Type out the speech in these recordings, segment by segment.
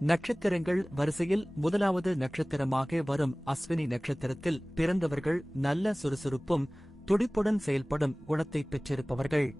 நட்சத்திரங்கள் வரிசையில் முதலாவது நட்சத்திரமாக வரும் அஸ்வினி நட்சத்திரத்தில் பிறந்தவர்கள் நல்ல சுறுசுறுப்பும் துடிப்புடன் செயல்படும் குணத்தை பெற்றிருப்பவர்கள்.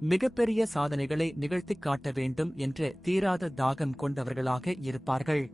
மிகப்பெரிய சாதனைகளை நிகழ்த்திக் காட்ட வேண்டும் என்று தீராத தாகம் கொண்டவர்களாக இருப்பார்கள்.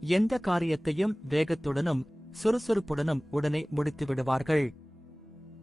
எந்த காரியத்தையும் வேகத்துடனும் சுறுசுறுப்புடனும் உடனே முடித்து விடுவார்கள்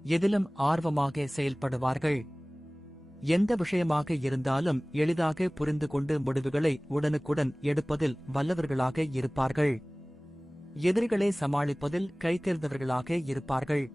எதிலும் ஆர்வமாக செயல்படுவார்கள். எந்த விஷயமாக இருந்தாலும் எளிதாக புரிந்து கொண்டு முடிவுகளை உடனுக்குடன் எடுப்பதில் வல்லவர்களாக இருப்பார்கள். எதிரிகளை சமாளிப்பதில் கைத்தேர்ந்தவர்களாக இருப்பார்கள்.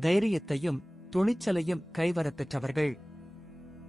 தைரியத்தையும் துணிச்சலையும் கைவரப் பெற்றவர்கள்.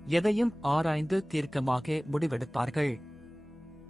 எதையும் ஆராய்ந்து தீர்க்கமாக முடிவெடுப்பார்கள்.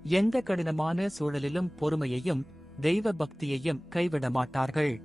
எந்த கடினமான சூழலிலும் பொறுமையையும் தெய்வ பக்தியையும் கைவிட மாட்டார்கள்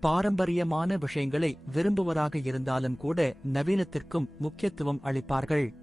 பாரம்பரியமான விஷயங்களை விரும்புவராக இருந்தாலும் கூட நவீனத்திற்கும் முக்கியத்துவம் அளிப்பார்கள்.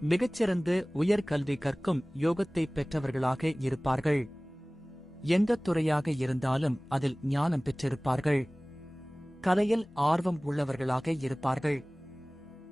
மிகச்சிறந்த உயர்கல்வி கற்கும் யோகத்தை பெற்றவர்களாக இருப்பார்கள். எந்த துறையாக இருந்தாலும் அதில் ஞானம் பெற்றிருப்பார்கள். கலையில் ஆர்வம் உள்ளவர்களாக இருப்பார்கள்.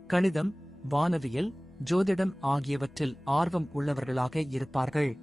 கணிதம் வானவியல் ஜோதிடம் ஆகியவற்றில் ஆர்வம் உள்ளவர்களாக இருப்பார்கள்.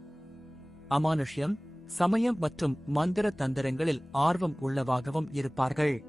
அமானுஷ்யம் சமயம் மற்றும் மந்திர தந்திரங்களில் ஆர்வம் உள்ளவாகவும் இருப்பார்கள்.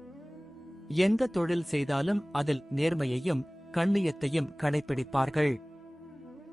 எந்த தொழில் செய்தாலும் அதில் நேர்மையையும் கண்ணியத்தையும் கடைபிடிப்பார்கள்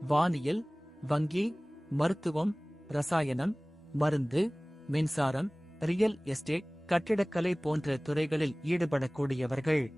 வானியல் வங்கி மருத்துவம் ரசாயனம் மருந்து மின்சாரம் ரியல் எஸ்டேட் கட்டிடக்கலை போன்ற துறைகளில் ஈடுபடக்கூடியவர்கள்.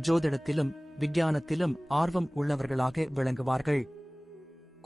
ஜோதிடத்திலும் விஞ்ஞானத்திலும் ஆர்வம் உள்ளவர்களாக விளங்குவார்கள்.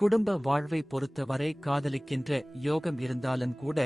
குடும்ப வாழ்வை பொறுத்தவரை காதலிக்கின்ற யோகம் இருந்தாலும் கூட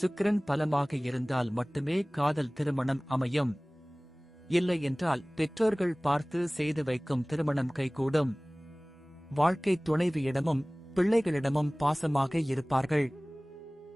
சுக்கிரன் பலமாக இருந்தால் மட்டுமே காதல் திருமணம் அமையும். இல்லை என்றால் பெற்றோர்கள் பார்த்து செய்து வைக்கும் திருமணம் கைகூடும். வாழ்க்கை துணைவியிடமும் பிள்ளைகளிடமும் பாசமாக இருப்பார்கள்.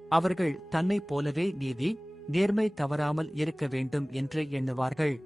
அவர்கள் தன்னைப் போலவே நீதி நேர்மை தவறாமல் இருக்க வேண்டும் என்று எண்ணுவார்கள்.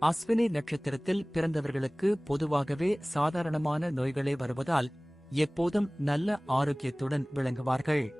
அஸ்வினி நட்சத்திரத்தில் பிறந்தவர்களுக்கு பொதுவாகவே சாதாரணமான நோய்களே வருவதால் எப்போதும் நல்ல ஆரோக்கியத்துடன் விளங்குவார்கள்.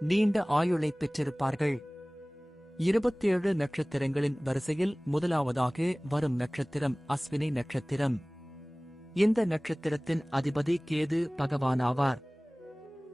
நீண்ட ஆயுளை பெற்றிருப்பார்கள். இருபத்தேழு நட்சத்திரங்களின் வரிசையில் முதலாவதாக வரும் நட்சத்திரம் அஸ்வினி நட்சத்திரம். இந்த நட்சத்திரத்தின் அதிபதி கேது பகவானாவார்.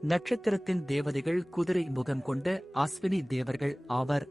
நட்சத்திரத்தின் தேவதைகள் குதிரை முகம் கொண்ட அஸ்வினி தேவர்கள் ஆவர்.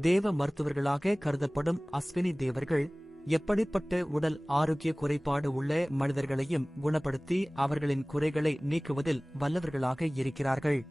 தேவ மருத்துவர்களாக கருதப்படும் அஸ்வினி தேவர்கள் எப்படிப்பட்ட உடல் ஆரோக்கிய குறைபாடு உள்ள மனிதர்களையும் குணப்படுத்தி அவர்களின் குறைகளை நீக்குவதில் வல்லவர்களாக இருக்கிறார்கள்.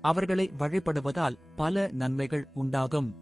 அவர்களை வழிபடுவதால் பல நன்மைகள் உண்டாகும்.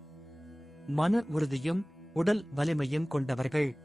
மன உறுதியும் உடல் வலிமையும் கொண்டவர்கள்.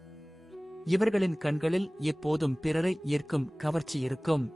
இவர்களின் கண்களில் எப்போதும் பிறரை ஈர்க்கும் கவர்ச்சி இருக்கும்.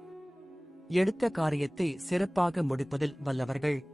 எடுத்த காரியத்தை சிறப்பாக முடிப்பதில் வல்லவர்கள்.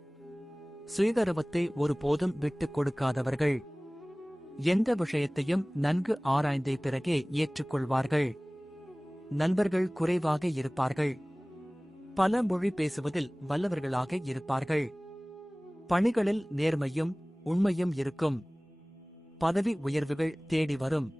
சுயகரவத்தை ஒருபோதும் விட்டுக் கொடுக்காதவர்கள். எந்த விஷயத்தையும் நன்கு ஆராய்ந்த பிறகே ஏற்றுக்கொள்வார்கள். நண்பர்கள் குறைவாக இருப்பார்கள். பல மொழி பேசுவதில் வல்லவர்களாக இருப்பார்கள். பணிகளில் நேர்மையும் உண்மையும் இருக்கும். பதவி உயர்வுகள் தேடி வரும்.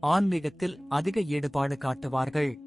ஆன்மீகத்தில் அதிக ஈடுபாடு காட்டுவார்கள்.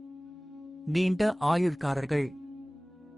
நீண்ட ஆயுள்காரர்கள்.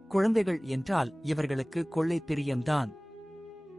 குழந்தைகள் என்றால் இவர்களுக்கு கொள்ளை பிரியம்தான்.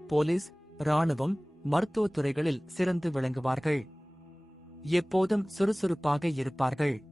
போலீஸ் ராணுவம் மருத்துவத் துறைகளில் சிறந்து விளங்குவார்கள். எப்போதும் சுறுசுறுப்பாக இருப்பார்கள்.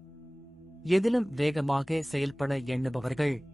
எதிலும் வேகமாக செயல்பட எண்ணுபவர்கள்.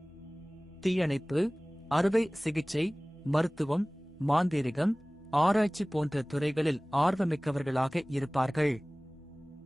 தீயணைப்பு அறுவை சிகிச்சை மருத்துவம் மாந்திரிகம் ஆராய்ச்சி போன்ற துறைகளில் ஆர்வமிக்கவர்களாக இருப்பார்கள்.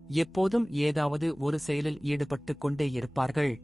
எப்போதும் ஏதாவது ஒரு செயலில் ஈடுபட்டுக் கொண்டே இருப்பார்கள்.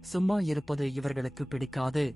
சும்மா இருப்பது இவர்களுக்கு பிடிக்காது.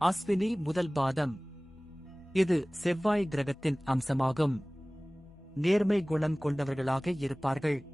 அஸ்வினி முதல் பாதம். இது செவ்வாய் கிரகத்தின் அம்சமாகும். நேர்மை குணம் கொண்டவர்களாக இருப்பார்கள்.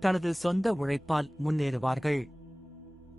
தனது சொந்த உழைப்பால் முன்னேறுவார்கள்.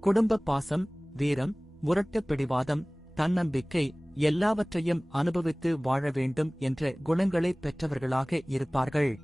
குடும்ப பாசம் வீரம் முரட்டு பிடிவாதம் தன்னம்பிக்கை எல்லாவற்றையும் அனுபவித்து வாழ வேண்டும் என்ற குணங்களை பெற்றவர்களாக இருப்பார்கள்.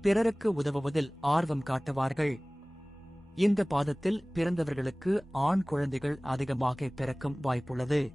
பிறருக்கு உதவுவதில் ஆர்வம் காட்டுவார்கள். இந்த பாதத்தில் பிறந்தவர்களுக்கு ஆண் குழந்தைகள் அதிகமாக பிறக்கும் வாய்ப்புள்ளது.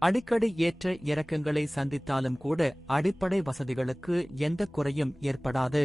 அடிக்கடி ஏற்ற இறக்கங்களை சந்தித்தாலும் கூட அடிப்படை வசதிகளுக்கு எந்த குறையும் ஏற்படாது.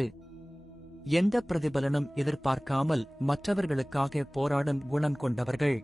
எந்த பிரதிபலனும் எதிர்பார்க்காமல் மற்றவர்களுக்காக போராடும் குணம் கொண்டவர்கள்.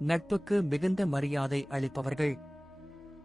நட்புக்கு மிகுந்த மரியாதை அளிப்பவர்கள்.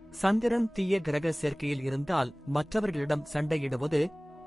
சந்திரன் தீய கிரக சேர்க்கையில் இருந்தால் மற்றவர்களிடம் சண்டையிடுவது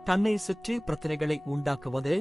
தன்னை சுற்றி பிரச்சனைகளை உண்டாக்குவது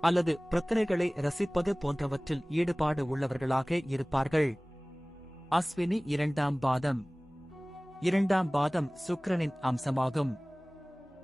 அல்லது பிரச்சனைகளை ரசிப்பது போன்றவற்றில் ஈடுபாடு உள்ளவர்களாக இருப்பார்கள். அஸ்வினி இரண்டாம் பாதம். இரண்டாம் பாதம் சுக்கிரனின் அம்சமாகும்.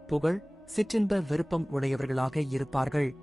புகழ் சிற்றின்ப விருப்பம் உடையவர்களாக இருப்பார்கள்.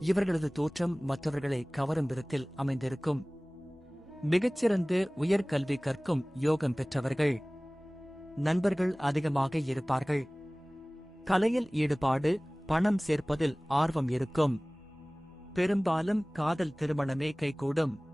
இவர்களது தோற்றம் மற்றவர்களை கவரும் விதத்தில் அமைந்திருக்கும். மிகச்சிறந்து உயர்கல்வி கற்கும் யோகம் பெற்றவர்கள். நண்பர்கள் அதிகமாக இருப்பார்கள். கலையில் ஈடுபாடு பணம் சேர்ப்பதில் ஆர்வம் இருக்கும். பெரும்பாலும் காதல் திருமணமே கைகூடும்.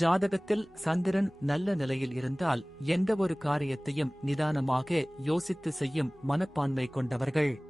ஜாதகத்தில் சந்திரன் நல்ல நிலையில் இருந்தால் எந்த ஒரு காரியத்தையும் நிதானமாக யோசித்து செய்யும் மனப்பான்மை கொண்டவர்கள்.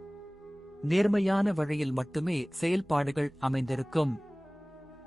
நேர்மையான வழியில் மட்டுமே செயல்பாடுகள் அமைந்திருக்கும்.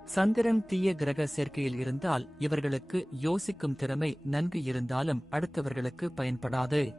சந்திரன் தீய கிரக சேர்க்கையில் இருந்தால் இவர்களுக்கு யோசிக்கும் திறமை நன்கு இருந்தாலும் அடுத்தவர்களுக்கு பயன்படாது.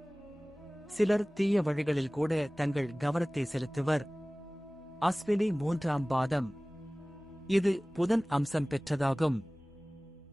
சிலர் தீய வழிகளில் கூட தங்கள் கவனத்தை செலுத்துவர். அஸ்வினி மூன்றாம் பாதம். இது புதன் அம்சம் பெற்றதாகும்.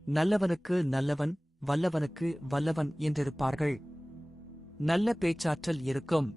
நல்லவனுக்கு நல்லவன் வல்லவனுக்கு வல்லவன் என்றிருப்பார்கள். நல்ல பேச்சாற்றல் இருக்கும்.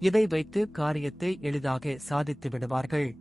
இதை வைத்து காரியத்தை எளிதாக சாதித்து விடுவார்கள்.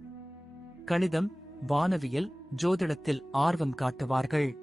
கணிதம் வானவியல் ஜோதிடத்தில் ஆர்வம் காட்டுவார்கள்.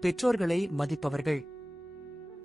பெற்றோர்களை மதிப்பவர்கள்.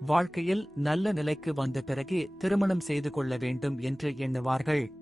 வாழ்க்கையில் நல்ல நிலைக்கு வந்த பிறகு திருமணம் செய்து கொள்ள வேண்டும் என்று எண்ணுவார்கள்.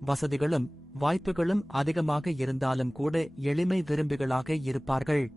வசதிகளும் வாய்ப்புகளும் அதிகமாக இருந்தாலும் கூட எளிமை விரும்பிகளாக இருப்பார்கள்.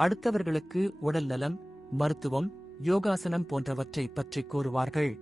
அடுத்தவர்களுக்கு உடல் நலம் மருத்துவம் யோகாசனம் போன்றவற்றை பற்றி கூறுவார்கள்.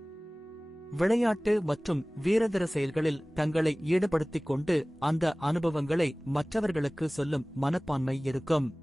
விளையாட்டு மற்றும் வீரதர செயல்களில் தங்களை ஈடுபடுத்திக் கொண்டு அந்த அனுபவங்களை மற்றவர்களுக்கு சொல்லும் மனப்பான்மை இருக்கும்.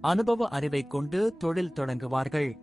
அனுபவ அறிவை கொண்டு தொழில் தொடங்குவார்கள்.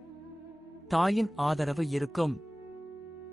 தாயின் ஆதரவு இருக்கும்.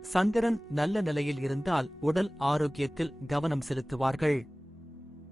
சந்திரன் நல்ல நிலையில் இருந்தால் உடல் ஆரோக்கியத்தில் கவனம் செலுத்துவார்கள்.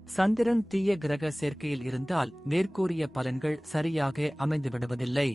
சந்திரன் தீய கிரக சேர்க்கையில் இருந்தால் மேற்கூறிய பலன்கள் சரியாக அமைந்து விடுவதில்லை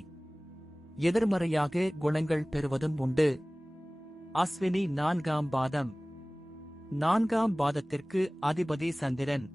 எதிர்மறையாக குணங்கள் பெறுவதும் உண்டு. அஸ்வினி நான்காம் பாதம். நான்காம் பாதத்திற்கு அதிபதி சந்திரன்.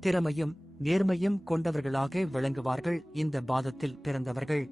திறமையும் நேர்மையும் கொண்டவர்களாக விளங்குவார்கள் இந்த பாதத்தில் பிறந்தவர்கள்.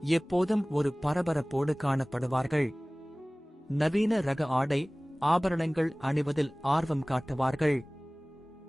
எப்போதும் ஒரு பரபரப்போடு காணப்படுவார்கள். நவீன ரக ஆடை ஆபரணங்கள் அணிவதில் ஆர்வம் காட்டுவார்கள்.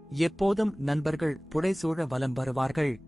எப்போதும் நண்பர்கள் புடைசூழ வலம் வருவார்கள்.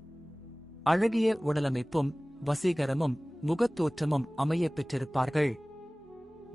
அழகிய உடலமைப்பும் வசீகரமும் முகத்தோற்றமும் அமையப் பெற்றிருப்பார்கள்.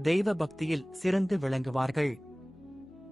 தெய்வ பக்தியில் சிறந்து விளங்குவார்கள்.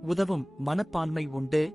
உதவும் மனப்பான்மை உண்டு.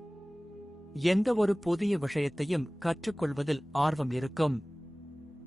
எந்த ஒரு புதிய விஷயத்தையும் கற்றுக்கொள்வதில் ஆர்வம் இருக்கும்.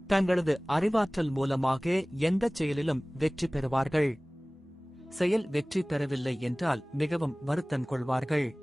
தங்களது அறிவாற்றல் மூலமாக எந்த செயலிலும் வெற்றி பெறுவார்கள். செயல் வெற்றி பெறவில்லை என்றால் மிகவும் வருத்தம் கொள்வார்கள்.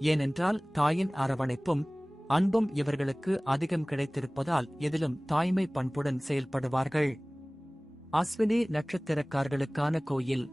ஏனென்றால் தாயின் அரவணைப்பும் அன்பும் இவர்களுக்கு அதிகம் கிடைத்திருப்பதால் எதிலும் தாய்மை பண்புடன் செயல்படுவார்கள். அஸ்வினி நட்சத்திரக்காரர்களுக்கான கோயில்.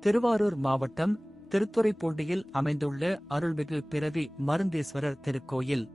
திருவாரூர் மாவட்டம் திருத்துறைப்பூண்டியில் அமைந்துள்ள அருள்மிகு பிறவி மருந்தீஸ்வரர் திருக்கோயில்.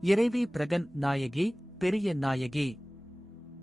இறைவி பிரகன் நாயகி பெரிய நாயகி.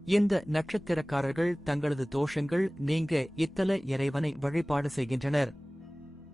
இந்த நட்சத்திரக்காரர்கள் தங்களது தோஷங்கள் நீங்க இத்தல இறைவனை வழிபாடு செய்கின்றனர்.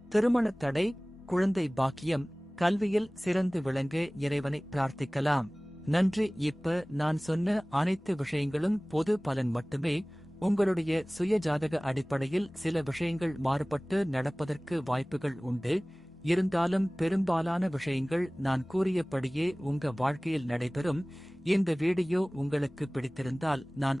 திருமண தடை குழந்தை பாக்கியம் கல்வியில் சிறந்து விளங்க இறைவனை பிரார்த்திக்கலாம். நன்றி. இப்ப நான் சொன்ன அனைத்து விஷயங்களும் பொது பலன் மட்டுமே. உங்களுடைய சுய ஜாதக அடிப்படையில் சில விஷயங்கள் மாறுபட்டு நடப்பதற்கு வாய்ப்புகள் உண்டு. இருந்தாலும் பெரும்பாலான விஷயங்கள் நான் கூறியபடியே உங்க வாழ்க்கையில் நடைபெறும். இந்த வீடியோ உங்களுக்கு பிடித்திருந்தால் நான்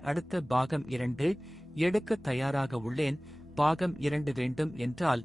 அடுத்த பாகம் இரண்டு எடுக்க தயாராக உள்ளேன். பாகம் இரண்டு வேண்டும் என்றால்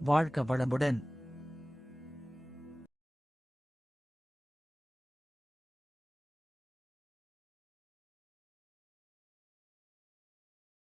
வாழ்க வளமுடன்.